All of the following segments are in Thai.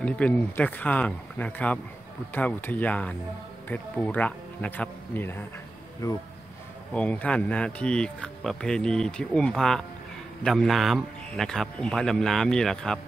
อันนี้เป็นตะข้างนะครับ พุทธอุทยาน เพชรปูระนะครับนี่นะฮะรูปองค์ท่านนะที่ประเพณีที่อุ้มพระดำน้ำนะครับ อุ้มพระดำน้ำนี่แหละครับ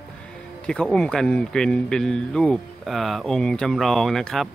ที่เขาอุ้มกันเป็นเป็นรูปออองค์จำลองนะครับ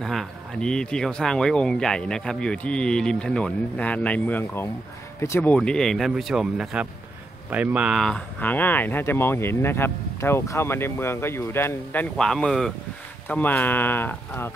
นะฮะอันนี้ที่เขาสร้างไว้องค์ใหญ่นะครับ อยู่ที่ริมถนนนะฮะในเมืองของเพชรบูรณ์นี่เองท่านผู้ชมนะครับ ไปมาหาง่ายนะจะมองเห็นนะครับ ถ้าเข้ามาในเมืองก็อยู่ด้านด้านขวามือเข้ามา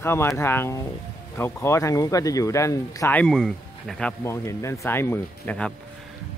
เข้ามาทางเขาคอทางนู้นก็จะอยู่ด้านซ้ายมือนะครับ มองเห็นด้านซ้ายมือนะครับ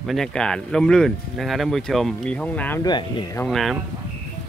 บรรยากาศร่มรื่นนะครับท่านผู้ชมมีห้องน้ำด้วยนี่ห้องน้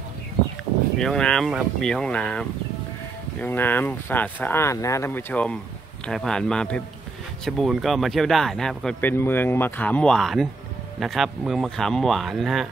ำมีห้องน้ำครับมีห้องน้ำมีห้องน้ำสะอาดสะอ้านนะท่านผู้ชมใครผ่านมาเพชรบูรณ์ก็มาเที่ยวได้นะครับเป็นเมืองมะขามหวาน นะครับ เมืองมะขามหวานนะฮะ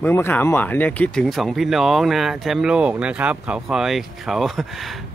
เมืองมะขามหวานเนี่ยคิดถึงสองพี่น้องนะแชมป์โลกนะครับ เขาคอยเขา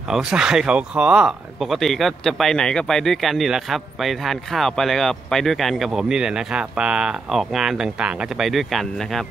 เขาทรายเขาคาะปกติก็จะไปไหนก็ไปด้วยกันนี่แหละครับ ไปทานข้าวไปอะไรก็ไปด้วยกันกับผมนี่แหละนะครับปาออกงานต่างๆ ก็จะไปด้วยกันนะครับ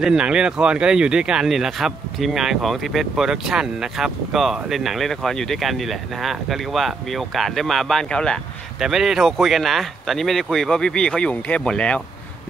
เล่นหนังเล่นละครก็เล่นอยู่ด้วยกันนี่แหละครับ ทีมงานของทีเพชรโปรดักชั่นนะครับก็เล่นหนังเล่นละครอยู่ด้วยกันนี่แหละนะฮะก็เรียกว่ามีโอกาสได้มาบ้านเขาแหละ แต่ไม่ได้โทรคุยกันนะ ตอนนี้ไม่ได้คุยเพราะพี่ๆเขาอยู่กรุงเทพหมดแล้ว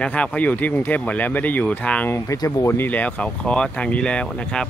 นะครับเขาอยู่ที่กรุงเทพหมดแล้วไม่ได้อยู่ทางเพชรบูรณ์นี่แล้วเขาคอทางนี้แล้วนะครับ